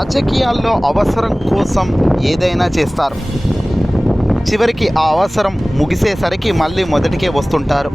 రాజకీయాల్లో అవసరం కోసం ఏదైనా చేస్తారు. చివరికి ఆ అవసరం ముగిసేసరికి మళ్ళీ మొదటికే వస్తుంటారు.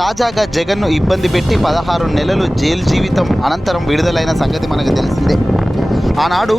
తాజాగా జగన్ను ఇబ్బంది పెట్టి పదహారు నెలలు జైలు జీవితం అనంతరం విడుదలైన సంగతి మనకు తెలిసిందే. ఆనాడు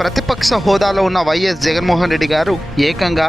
ప్రతిపక్ష హోదాలో ఉన్న వైఎస్ జగన్మోహన్ రెడ్డి గారు ఏకంగా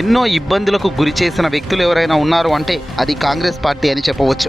ఎన్నో ఇబ్బందులకు గురి చేసిన వ్యక్తులు ఎవరైనా ఉన్నారు అంటే అది కాంగ్రెస్ పార్టీ అని చెప్పవచ్చు.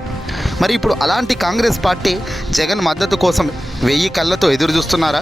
మరి ఇప్పుడు అలాంటి కాంగ్రెస్ పార్టీ జగన్ మద్దతు కోసం వెయ్యి కళ్ళతో ఎదురు చూస్తున్నారా?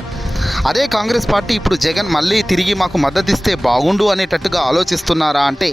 అదే కాంగ్రెస్ పార్టీ ఇప్పుడు జగన్ మళ్ళీ తిరిగి మాకు మద్దతు ఇస్తే బాగుండు అనేటట్టుగా ఆలోచిస్తున్నారా అంటే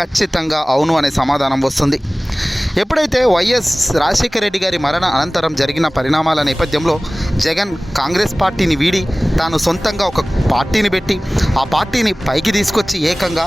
ఖచ్చితంగా అవును అనే సమాధానం వస్తుంది. ఎప్పుడైతే వైఎస్ రాజశేఖర రెడ్డి గారి మరణ అనంతరం జరిగిన పరిణామాల నేపథ్యంలో జగన్ కాంగ్రెస్ పార్టీని వీడి తాను సొంతంగా ఒక పార్టీని పెట్టి ఆ పార్టీని పైకి తీసుకొచ్చి ఏకంగా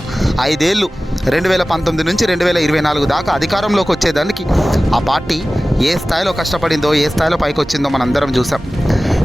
ఐదేళ్ళు రెండు వేల పంతొమ్మిది నుంచి రెండు వేల ఇరవై నాలుగు దాకా అధికారంలోకి వచ్చేదానికి ఆ పార్టీ ఏ స్థాయిలో కష్టపడిందో ఏ స్థాయిలో పైకి వచ్చిందో మనందరం చూసాం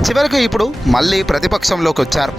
చివరికి ఇప్పుడు మళ్ళీ ప్రతిపక్షంలోకి వచ్చారు.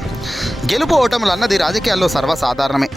గెలుపు ఓటములు అన్నది రాజకీయాల్లో సర్వసాధారణమే.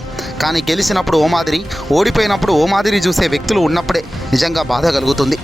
కానీ గెలిచినప్పుడు ఓ మాదిరి ఓడిపోయినప్పుడు ఓ మాదిరి చూసే వ్యక్తులు ఉన్నప్పుడే నిజంగా బాధ కలుగుతుంది.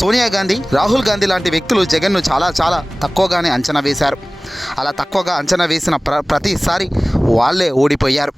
సోనియా గాంధీ రాహుల్ గాంధీ లాంటి వ్యక్తులు జగన్ను చాలా చాలా తక్కువగానే అంచనా వేశారు. అలా తక్కువగా అంచనా వేసిన ప్ర ప్రతిసారి వాళ్ళే ఓడిపోయారు.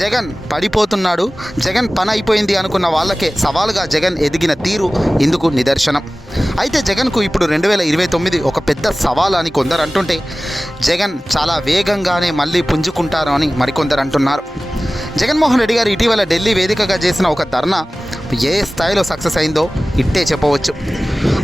జగన్ పడిపోతున్నాడు జగన్ పని అయిపోయింది అనుకున్న వాళ్ళకే సవాలుగా జగన్ ఎదిగిన తీరు ఇందుకు నిదర్శనం. అయితే జగన్కు ఇప్పుడు రెండు వేల ఇరవై తొమ్మిది ఒక పెద్ద సవాల్ అని కొందరు అంటుంటే జగన్ చాలా వేగంగానే మళ్ళీ పుంజుకుంటారు అని మరికొందరు అంటున్నారు జగన్మోహన్ రెడ్డి గారు ఇటీవల ఢిల్లీ వేదికగా చేసిన ఒక ధర్నా ఏ స్థాయిలో సక్సెస్ అయిందో ఇట్టే చెప్పవచ్చు.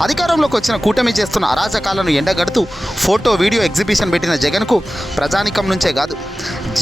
అధికారంలోకి వచ్చిన కూటమి చేస్తున్న అరాచకాలను ఎండగడుతూ ఫోటో వీడియో ఎగ్జిబిషన్ పెట్టిన జగన్కు ప్రజానికం నుంచే కాదు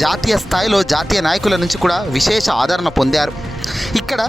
జాతీయ స్థాయిలో జాతీయ నాయకుల నుంచి కూడా విశేష ఆదరణ పొందారు. ఇక్కడ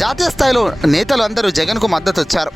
జాతీయ స్థాయిలో నేతలు అందరూ జగన్కు మద్దతు వచ్చారు.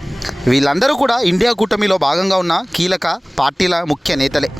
వీళ్ళందరూ కూడా ఇండియా కూటమిలో భాగంగా ఉన్న కీలక పార్టీల ముఖ్య నేతలే.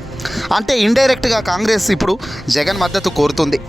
అంటే ఇండైరెక్ట్గా కాంగ్రెస్ ఇప్పుడు జగన్ మద్దతు కోరుతుంది.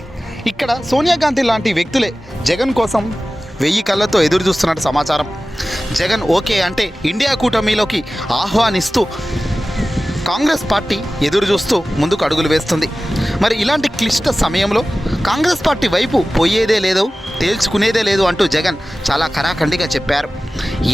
ఇక్కడ సోనియా గాంధీ లాంటి వ్యక్తులే జగన్ కోసం వెయ్యి కళ్ళతో ఎదురు చూస్తున్నట్టు సమాచారం. జగన్ ఓకే అంటే ఇండియా కూటమిలోకి ఆహ్వానిస్తూ కాంగ్రెస్ పార్టీ ఎదురు చూస్తూ ముందుకు అడుగులు వేస్తుంది. మరి ఇలాంటి క్లిష్ట సమయంలో కాంగ్రెస్ పార్టీ వైపు పోయేదే లేదు. తేల్చుకునేదే లేదు అంటూ జగన్ చాలా కరాఖండిగా చెప్పారు.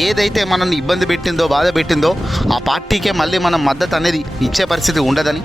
ఏదైతే మనల్ని ఇబ్బంది పెట్టిందో బాధ పెట్టిందో ఆ పార్టీకే మళ్ళీ మనం మద్దతు అనేది ఇచ్చే పరిస్థితి ఉండదని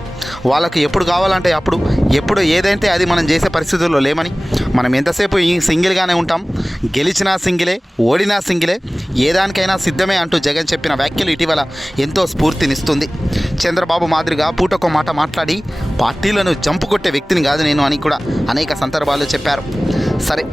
వాళ్ళకి ఎప్పుడు కావాలంటే అప్పుడు ఎప్పుడు ఏదైతే అది మనం చేసే పరిస్థితుల్లో లేమని మనం ఎంతసేపు ఈ సింగిల్గానే ఉంటాం గెలిచినా సింగిలే ఓడినా సింగిలే ఏ దానికైనా సిద్ధమే అంటూ జగన్ చెప్పిన వ్యాఖ్యలు ఇటీవల ఎంతో స్ఫూర్తినిస్తుంది. చంద్రబాబు మాదిరిగా పూటకో మాట మాట్లాడి పార్టీలను జంపు కొట్టే వ్యక్తిని కాదు నేను అని కూడా అనేక సందర్భాల్లో చెప్పారు. సరే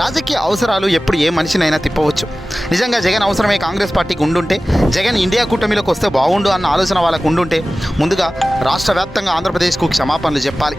రాజకీయ అవసరాలు ఎప్పుడు ఏ మనిషినైనా తిప్పవచ్చు. నిజంగా జగన్ అవసరమే కాంగ్రెస్ పార్టీకి ఉండుంటే జగన్ ఇండియా కూటమిలోకి వస్తే బాగుండు అన్న ఆలోచన వాళ్ళకు ఉండుంటే ముందుగా రాష్ట్ర వ్యాప్తంగా ఆంధ్రప్రదేశ్కు క్షమాపణలు చెప్పాలి.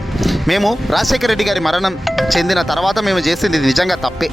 మేము రాజశేఖర రెడ్డి గారి మరణం చెందిన తర్వాత మేము చేసింది నిజంగా తప్పే.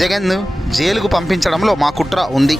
జగన్ను జైలుకు పంపించడంలో మా కుట్ర ఉంది.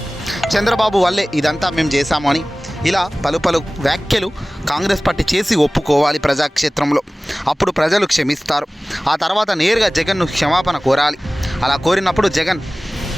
చంద్రబాబు వల్లే ఇదంతా మేము చేశాము అని ఇలా పలు పలు వ్యాఖ్యలు కాంగ్రెస్ పార్టీ చేసి ఒప్పుకోవాలి ప్రజాక్షేత్రంలో. అప్పుడు ప్రజలు క్షమిస్తారు. ఆ తర్వాత నేరుగా జగన్ను క్షమాపణ కోరాలి. అలా కోరినప్పుడు జగన్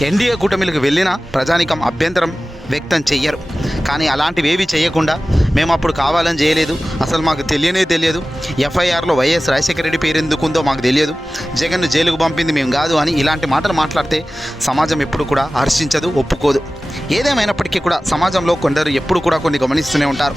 ఎన్డీఏ కూటమిలకు వెళ్ళినా ప్రజానికం అభ్యంతరం వ్యక్తం చెయ్యరు. కానీ అలాంటివేవి చేయకుండా మేము అప్పుడు కావాలని చేయలేదు. అసలు మాకు తెలియనే తెలియదు. ఎఫ్ఐఆర్లో వైఎస్ రాజశేఖర రెడ్డి పేరు ఎందుకుందో మాకు తెలియదు. జగన్ను జైలుకు పంపింది మేము కాదు అని ఇలాంటి మాటలు మాట్లాడితే సమాజం ఎప్పుడు కూడా హర్షించదు ఒప్పుకోదు. ఏదేమైనప్పటికీ కూడా సమాజంలో కొందరు ఎప్పుడు కూడా కొన్ని గమనిస్తూనే ఉంటారు.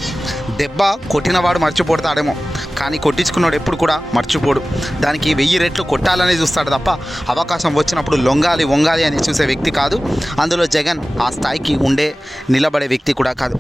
దెబ్బ కొట్టినవాడు మర్చిపోతాడేమో కానీ కొట్టించుకున్నాడు ఎప్పుడు కూడా మర్చిపోడు. దానికి వెయ్యి రెట్లు కొట్టాలనే చూస్తాడు తప్ప అవకాశం వచ్చినప్పుడు లొంగాలి వంగాలి అని చూసే వ్యక్తి కాదు. అందులో జగన్ ఆ స్థాయికి ఉండే నిలబడే వ్యక్తి కూడా కాదు.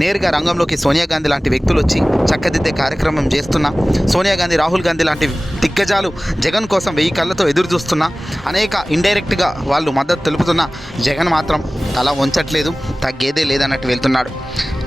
నేరుగా రంగంలోకి సోనియా సోనియా గాంధీ లాంటి వ్యక్తులు వచ్చి చక్కదిద్దే కార్యక్రమం చేస్తున్న. సోనియా గాంధీ రాహుల్ గాంధీ లాంటి దిగ్గజాలు జగన్ కోసం వెయ్యి కళ్ళతో ఎదురు చూస్తున్నా. అనేక ఇండైరెక్ట్గా వాళ్ళు మద్దతు తెలుపుతున్న. జగన్ మాత్రం తల వంచట్లేదు తగ్గేదే లేదన్నట్టు వెళ్తున్నాడు.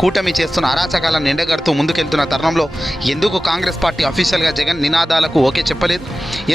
కూటమి చేస్తున్న అరాచకాలను ఎండగడుతూ ముందుకెళ్తున్న తరుణంలో ఎందుకు కాంగ్రెస్ పార్టీ అఫీషియల్గా జగన్ నినాదాలకు ఓకే చెప్పలేదు?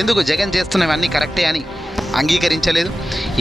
ఎందుకు జగన్ చేస్తున్నవన్నీ కరెక్టే అని అంగీకరించలేదు?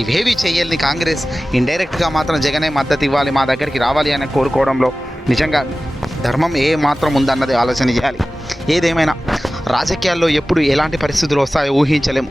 ఇవేవి చేయని కాంగ్రెస్ ఇండైరెక్ట్గా మాత్రం జగనే మద్దతు ఇవ్వాలి మా దగ్గరికి రావాలి అని కోరుకోవడంలో నిజంగా ధర్మం ఏ మాత్రం ఉందన్నది ఆలోచన చేయాలి. ఏదేమైనా రాజకీయాల్లో ఎప్పుడు ఎలాంటి పరిస్థితులు వస్తాయో ఊహించలేము.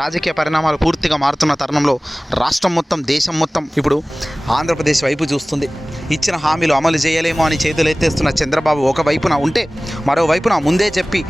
రాజకీయ పరిణామాలు పూర్తిగా మారుతున్న తరుణంలో రాష్ట్రం మొత్తం దేశం మొత్తం ఇప్పుడు ఆంధ్రప్రదేశ్ వైపు చూస్తుంది. ఇచ్చిన హామీలు అమలు చేయలేము అని చేతులు ఎత్తేస్తున్న చంద్రబాబు ఒకవైపున ఉంటే మరోవైపున ముందే చెప్పి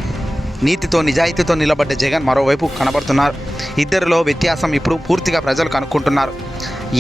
నీతితో నిజాయితీతో నిలబడ్డ జగన్ మరోవైపు కనబడుతున్నారు. ఇద్దరిలో వ్యత్యాసం ఇప్పుడు పూర్తిగా ప్రజలు కనుక్కుంటున్నారు.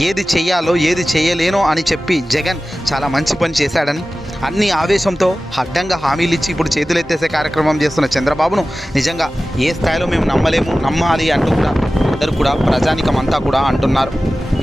ఏది చేయాలో ఏది చేయలేనో అని చెప్పి జగన్ చాలా మంచి పని చేశాడని అన్ని ఆవేశంతో అడ్డంగా హామీలు ఇచ్చి ఇప్పుడు చేతులు ఎత్తేసే కార్యక్రమం చేస్తున్న చంద్రబాబును నిజంగా ఏ స్థాయిలో మేము నమ్మలేము నమ్మాలి అంటూ కూడా అందరూ కూడా ప్రజానికం అంతా కూడా అంటున్నారు.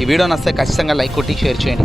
ఈ వీడియో నస్తే ఖచ్చితంగా లైక్ కొట్టి షేర్ చేయండి.